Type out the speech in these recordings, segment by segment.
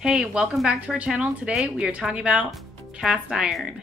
Hey, welcome back to our channel. Today we are talking about cast iron.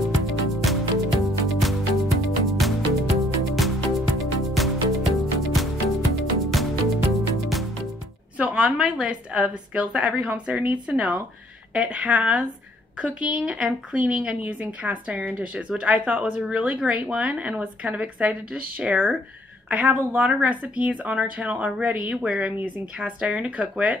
So on my list of skills that every homesteader needs to know, it has cooking and cleaning and using cast iron dishes, which I thought was a really great one and was kind of excited to share. I have a lot of recipes on our channel already where I'm using cast iron to cook with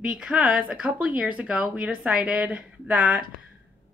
because a couple years ago we decided that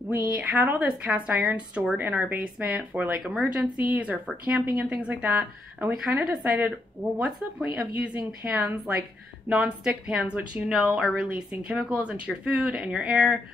we had all this cast iron stored in our basement for like emergencies or for camping and things like that. And we kind of decided, well, what's the point of using pans like non-stick pans, which you know are releasing chemicals into your food and your air.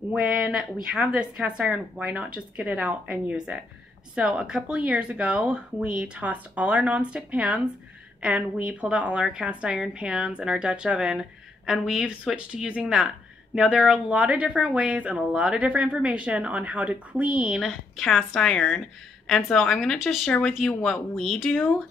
When we have this cast iron, why not just get it out and use it? So a couple years ago, we tossed all our non-stick pans and we pulled out all our cast iron pans and our Dutch oven and we've switched to using that. Now there are a lot of different ways and a lot of different information on how to clean cast iron. And so I'm gonna just share with you what we do.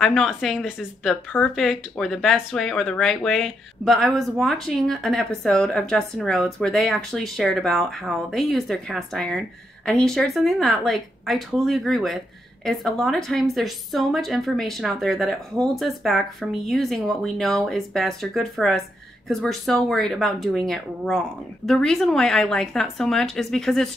I'm not saying this is the perfect or the best way or the right way, but I was watching an episode of Justin Rhodes where they actually shared about how they use their cast iron. And he shared something that like I totally agree with is a lot of times there's so much information out there that it holds us back from using what we know is best or good for us because we're so worried about doing it wrong. The reason why I like that so much is because it's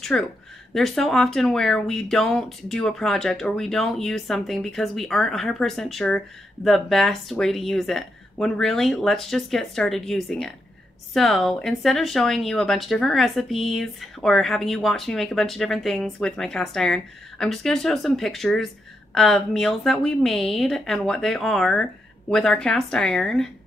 true. There's so often where we don't do a project or we don't use something because we aren't 100% sure the best way to use it. When really, let's just get started using it. So instead of showing you a bunch of different recipes or having you watch me make a bunch of different things with my cast iron, I'm just going to show some pictures of meals that we made and what they are with our cast iron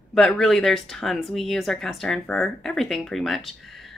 but really there's tons. We use our cast iron for everything pretty much.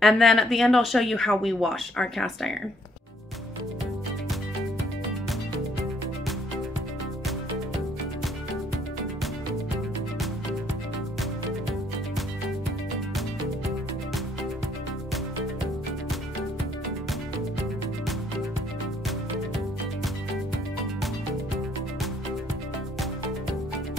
And then at the end, I'll show you how we wash our cast iron.